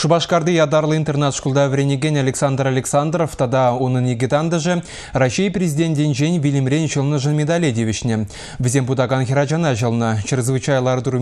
Шубашкарды ядарлы интернат школда вренеген Александр Александров, тада оның егетандыжы, Россия президентен жен Вильямрен жылны жын медали девішне. Візем путаган хирajana жылны чрезвычайлар дұру.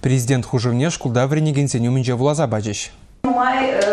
Президент хужывне школда вренеген сенюмінже влаза бажеш.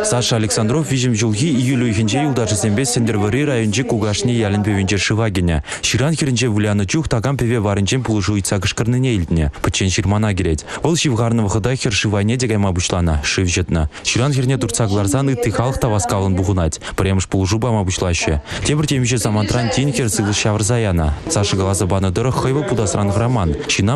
Саша Александров вижим жылги июль үйхінже юлдары зембе сендервары районжи кугашни ялін певенчер шывагене. Ширан херінже вуляны чух таган певе варынчен пулышу ица кышкырныне илдіне. Пычен ширмана керет. Ол шивгарны вғыда хер шивайне дегайма бушлана, шив жетна. Ширан херне турцагларзан и тыхалық таваскалын бұғынать. Премш пулышу бама бушлаще. Темір темеше самантран тин хер сылы шаврзаяна. Саша галазы баны дыры хайвы пудасран граман. Шина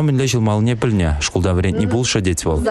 мінле жылмалыне пілне. Шкулда врент не бұл шадетвал.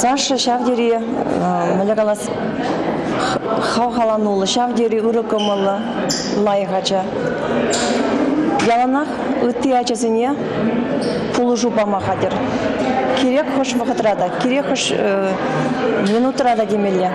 Саша шавдери мөлегалас хау-халанулы, шавдери үрікімілі лайғача. Яланақ үтті ачасыне пулы жупама қадыр. Керек хош вақытрада, керек хош минутрада демелі.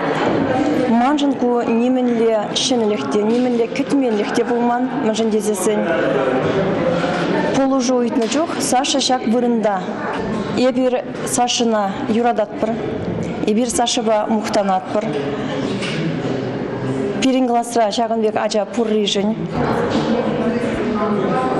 Манжын ку неменле шынылыхте, неменле күтменліхте болман, манжын дезесін. Пулы жу үйтіні жоқ, Саша шак бұрында. Ебір Сашына юрадат бір, ебір Сашыба мұқтанат бір. Пирингласыра шағынбек ажа пұрри жын.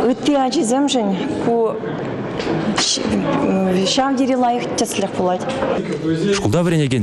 Үтті ажизем жын, ку шамдері лайық тесілік болады.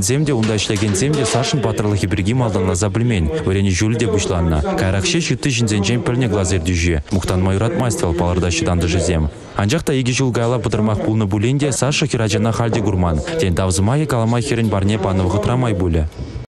Земде, унда ишлеген земде Сашын патырлығы біргім алдына забілмен. Врене жүлде бұшланна. Кайрақше шүтті жінзенжен піліне глазер дүжі. Мұқтан майрат майствал палырда шыданды жезем. Анжақта еге жыл гайла бұдырмақ бұлны бұленде Саша хирajana халде гурман. Тен тавзымайы каламай херін барне паны вғытрамай бұлі.